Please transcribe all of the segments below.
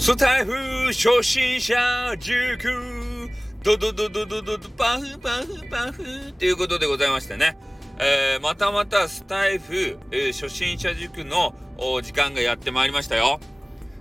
スタイフ初心者塾。ドドドドドドド。パフパフパフということでございましてね、えー、またまたスタイフ、えー、初心者塾の時間がやってまいりましたよ。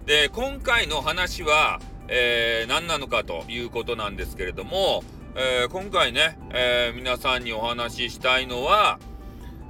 で、今回の話は、えー、何なのかということなんですけれども、え、今回ね、え、皆さんにお話ししたいのは、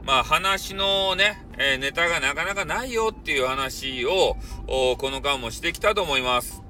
まあ話のね、えー、ネタがなかなかないよっていう話を、この間もしてきたと思います。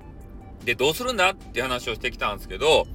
で、どうするんだって話をしてきたんですけど、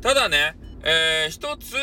ただね、えー、一つ、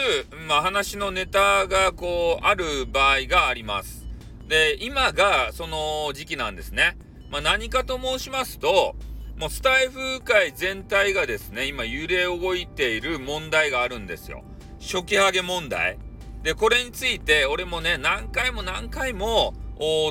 まあ話のネタがこう、ある場合があります。で、今がその時期なんですね。まあ何かと申しますと、もうスタイフ界全体がですね、今揺れ動いている問題があるんですよ。初期ハゲ問題。で、これについて、俺もね、何回も何回も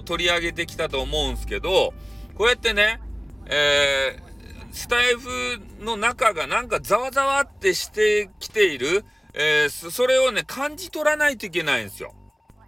取り上げてきたと思うんですけど、こうやってね、えー、スタイフの中がなんかざわざわってしてきている、えー、それをね、感じ取らないといけないんですよ。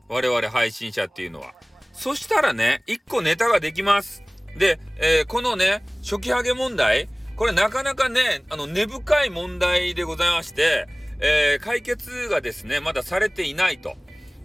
我々配信者っていうのは。そしたらね、一個ネタができます。で、えー、このね、初期ハゲ問題、これなかなかね、あの、根深い問題でございまして、えー、解決がですね、まだされていないと、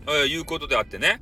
え、いうことであってね、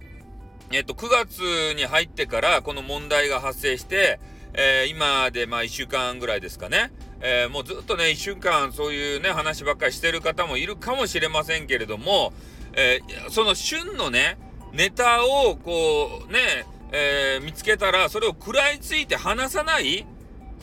えっと、9月に入ってからこの問題が発生して、えー、今でまあ1週間ぐらいですかね、えー、もうずっとね、1週間そういうね、話ばっかりしてる方もいるかもしれませんけれども、えー、その旬のね、ネタをこうね、え見つけたら、それを食らいついて話さない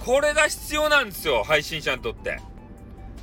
これが必要なんですよ、配信者にとって。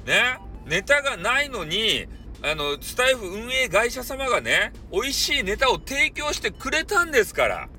ね。ネタがないのに、あの、スタイフ運営会社様がね、美味しいネタを提供してくれたんですから。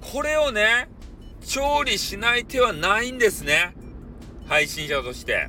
これをね、調理しない手はないんですね。配信者として。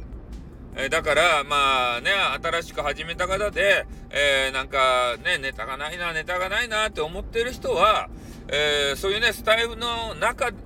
え、だから、まあね、新しく始めた方で、えー、なんかね、ネタがないな、ネタがないなって思ってる人は、えー、そういうね、スタイフの中に、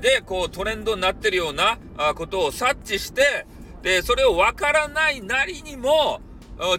で、こう、トレンドになってるようなあことを察知して、で、それをわからないなりにも、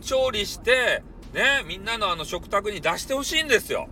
調理して、ね、みんなのあの食卓に出してほしいんですよ。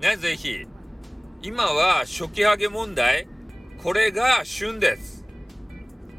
ね、ぜひ。今は初期ハゲ問題、これが旬です。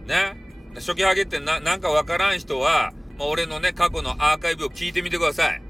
ね。初期ハゲってな、なんかわからん人は、まあ、俺のね、過去のアーカイブを聞いてみてください。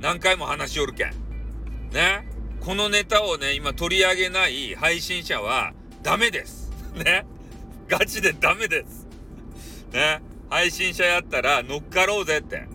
何回も話しおるけん。ね。このネタをね、今取り上げない配信者はダメです。ね。ガチでダメです。ね、配信者やったら乗っかろうぜって。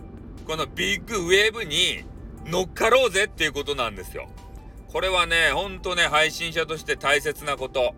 このビッグウェーブに乗っかろうぜっていうことなんですよ。これはね、ほんとね、配信者として大切なこと。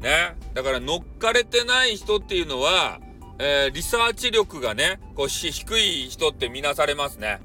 ね。だから乗っかれてない人っていうのは、えー、リサーチ力がね、こうし低い人って見なされますね。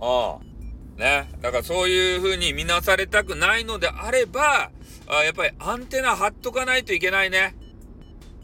ああ。ね。だからそういう風に見なされたくないのであれば、あやっぱりアンテナ張っとかないといけないね。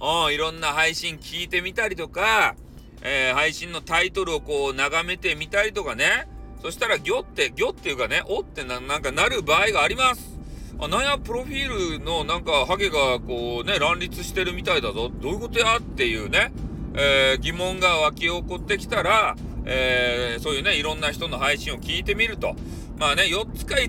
うん、いろんな配信聞いてみたりとか、えー、配信のタイトルをこう眺めてみたりとかね。そしたら、ギョって、ギョっていうかね、おってななんかなる場合があります。あ、なんや、プロフィールのなんか、ハゲがこうね、乱立してるみたいだぞ。どういうことやっていうね、えー、疑問が湧き起こってきたら、えー、そういうね、いろんな人の配信を聞いてみると。まあね、4つか5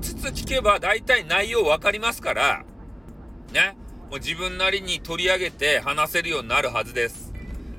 つ聞けば大体内容わかりますから、ね。もう自分なりに取り上げて話せるようになるはずです。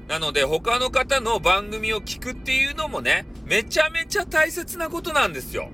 なので他の方の番組を聞くっていうのもね、めちゃめちゃ大切なことなんですよ。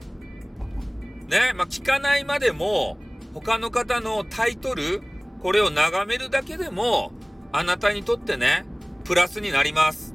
ね、まあ、聞かないまでも他の方のタイトル、これを眺めるだけでもあなたにとってね、プラスになります。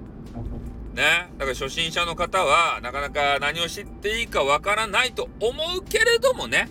ね、だから初心者の方はなかなか何を知っていいかわからないと思うけれどもね、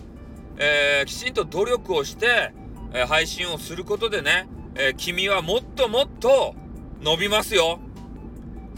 えー、きちんと努力をしてえ配信をすることでね、え君はもっともっと伸びますよ。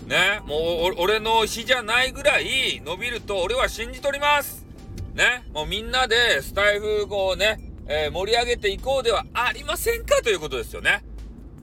ね、もう俺の日じゃないぐらい伸びると俺は信じとります。ね、もうみんなでスタイフをね、えー、盛り上げていこうではありませんか？ということですよね。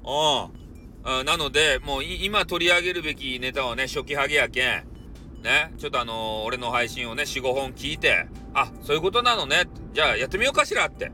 うん。なので、もう今取り上げるべきネタはね、初期ハゲやけん。ね、ちょっとあのー、俺の配信をね、4、5本聞いて、あ、そういうことなのね。じゃあやってみようかしらって。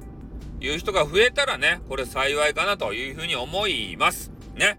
いう人が増えたらね、これ幸いかなというふうに思います。ね。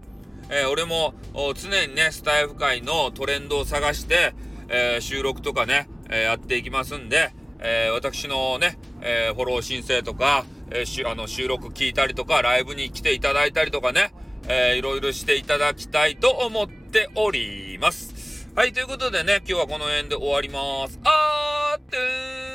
えー、俺も常にね、スタイフ界のトレンドを探して、えー、収録とかね、えー、やっていきますんで、え私のね、えフォロー申請とか、え、しあの収録聞いたりとか、ライブに来ていただいたりとかね、えー、いろいろしていただきたいと思っております。はい、ということでね、今日はこの辺で終わります。あーってー